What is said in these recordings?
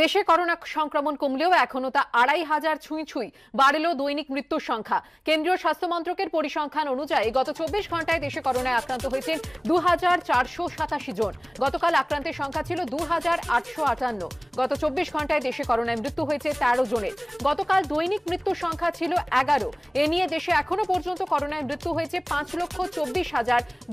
দেশে করোনা সংক্রমণ কমলেও এখনও তা আড়াই হাজার ছুঁই ছুঁই বাড়ল দৈনিক মৃত্যুর সংখ্যা। কেন্দ্রীয় স্বাস্থ্য মন্ত্রকের পরিসংখ্যান অনুযায়ী গত চব্বিশ ঘন্টায় দেশে করোনায় আক্রান্ত হয়েছেন দু হাজার চারশো সাতাশি জন। গতকাল আক্রান্তের সংখ্যা ছিল দু হাজার আটশো আটান্ন। গত চব্বিশ ঘন্টায় দেশে করোনায় মৃত্যু হয়েছে তেরো জনের। গতকাল দৈনিক মৃত্যুর সংখ্যা ছিল এগারো। এ নিয়ে দেশে এখনও পর্যন্ত করোনায় মৃত্যু হয়েছে পাঁচ লক্ষ চব্বিশ হাজার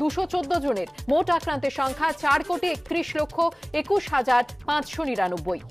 দুশো চোদ্দ জনের। মোট আক্রান্তের সংখ্যা চার কোটি একত্রিশ লক্ষ একুশ হাজার পাঁচশো নিরানব্বই।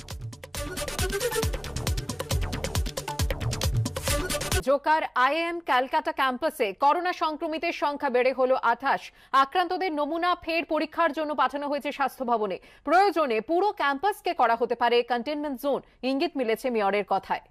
জোকার আইএম ক্যালকাটা ক্যাম্পাসে করোনা সংক্রমিতের সংখ্যা বেড়ে হলো আঠাশ। আক্রান্তদের নমুনা ফের পরীক্ষার জন্য পাঠানো হয়েছে স্বাস্থ্য ভবনে প্রয়োজনে পুরো ক্যাম্পাসকে করা হতে পারে কন্টেনমেন্ট জোন ইঙ্গিত মিলেছে মেয়রের কথায়।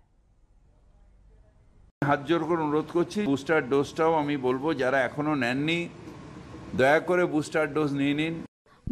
হাত জোর করে অনুরোধ করছি বুস্টার ডোজটাও আমি বলব, যারা এখনও নেননি, দয়া করে বুস্টার ডোজ নিয়ে নিন।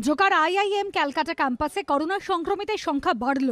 জোকার আইআইএম ক্যালকাটা ক্যাম্পাসে করোনা সংক্রমিতের সংখ্যা বাড়ল।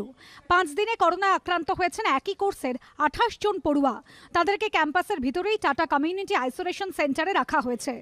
পাঁচ দিনে করোনা আক্রান্ত হয়েছেন একই কোর্সের আঠাশ জন পড়ুয়া। তাদেরকে ক্যাম্পাসের ভিতরেই টাটা কমিউনিটি আইসোলেশন সেন্টারে রাখা হয়েছে।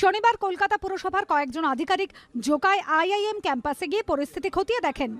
শনিবার কলকাতা পুরসভার কয়েকজন আধিকারিক জোকায় আইআইএম ক্যাম্পাসে গিয়ে পরিস্থিতি খতিয়ে দেখেন।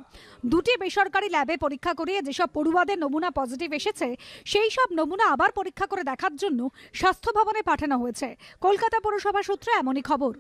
দুটি বেসরকারি ল্যাবে পরীক্ষা করিয়ে যেসব পড়ুয়াদের নমুনা পজিটিভ এসেছে, সেই সব নমুনা আবার পরীক্ষা করে দেখার জন্য স্বাস্থ্য ভবনে পাঠানো হয়েছে। কলকাতা পুরসভা সূত্রে এমনই খবর।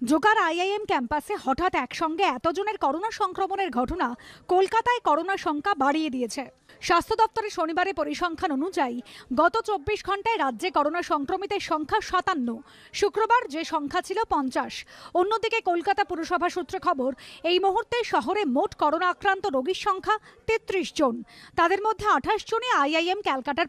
জোকার আইআইএম ক্যাম্পাসে হঠাৎ একসঙ্গে এতজনের করোনা সংক্রমণের ঘটনা কলকাতায় করোনা সংখ্যা বাড়িয়ে দিয়েছে। স্বাস্থ্য দপ্তরের শনিবারে পরিসংখ্যান অনুযায়ী, গত চব্বিশ ঘন্টায় রাজ্যে করোনা সংক্রমিতের সংখ্যা সাতান্ন। শুক্রবার যে সংখ্যা ছিল পঞ্চাশ। অন্যদিকে কলকাতা পুরসভা সূত্রে খবর, এই মুহূর্তে শহরে মোট করোনা আক্রান্ত রোগীর সংখ্যা তেত্রিশ জন। তাদের মধ্যে আঠাশ জনে আইআইএম ক্যালকাটার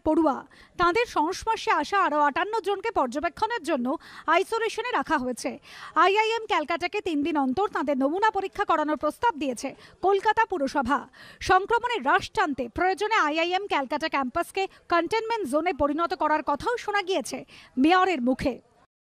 পড়ুয়া। তাদের সংস্পর্শে আসা আরও আটান্ন জনকে পর্যবেক্ষণের জন্য আইসোলেশনে রাখা হয়েছে। আইআইএম ক্যালকাটাকে তিন দিন অন্তর তাদের নমুনা পরীক্ষা করানোর প্রস্তাব দিয়েছে কলকাতা পুরসভা। সংক্রমণের হ্রাস টানতে প্রয়োজনে আইআইএম ক্যালকাটা ক্যাম্পাসকে কন্টেনমেন্ট জোনে পরিণত করার কথাও শোনা গিয়েছে মেয়রের মুখে।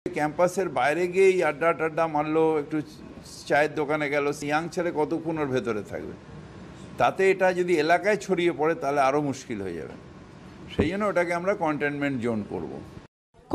ক্যাম্পাসের বাইরে গিয়েই আড্ডা টাড্ডা মারলো, একটু চায়ের দোকানে গেল ইয়াং ছেলে কতক্ষণ ওর ভেতরে থাকবে? তাতে এটা যদি এলাকায় ছড়িয়ে পড়ে তাহলে আরও মুশকিল হয়ে যাবে। সেই জন্য ওটাকে আমরা কন্টেনমেন্ট জোন করব।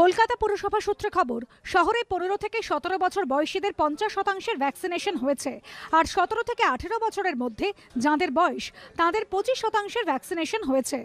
কলকাতা পুরসভা সূত্রে খবর, শহরে পনেরো থেকে সতেরো বছর বয়সীদের পঞ্চাশ শতাংশের ভ্যাকসিনেশন হয়েছে। আর সতেরো থেকে আঠেরো বছরের মধ্যে যাঁদের বয়স, তাঁদের পঁচিশ শতাংশের ভ্যাকসিনেশন হয়েছে।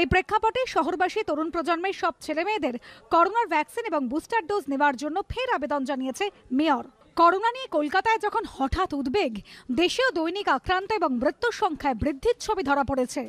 এই প্রেক্ষাপটে শহরবাসী, তরুণ প্রজন্মের সব ছেলেমেয়েদের করোনার ভ্যাকসিন এবং বুস্টার ডোজ নেওয়ার জন্য ফের আবেদন জানিয়েছে মেয়র। করোনা নিয়ে কলকাতায় যখন হঠাৎ উদ্বেগ, দেশীয় দৈনিক আক্রান্ত এবং মৃত্যুর সংখ্যায় বৃদ্ধির ছবি ধরা পড়েছে।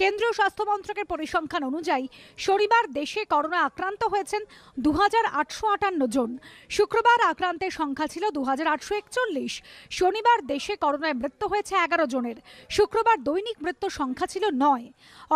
কেন্দ্রীয় স্বাস্থ্য মন্ত্রকের পরিসংখ্যান অনুযায়ী, শনিবার দেশে করোনা আক্রান্ত হয়েছেন দু হাজার আটশো আটান্ন জন। শুক্রবার আক্রান্তের সংখ্যা ছিল দু হাজার আটশো একচল্লিশ। শনিবার দেশে করোনায় মৃত্যু হয়েছে এগারো জনের। শুক্রবার দৈনিক মৃত্যুর সংখ্যা ছিল নয়।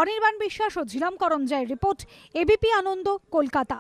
অনির্বাণ বিশ্বাস ও ঝিলাম করঞ্জয়ের রিপোর্ট, এবিপি আনন্দ, কলকাতা।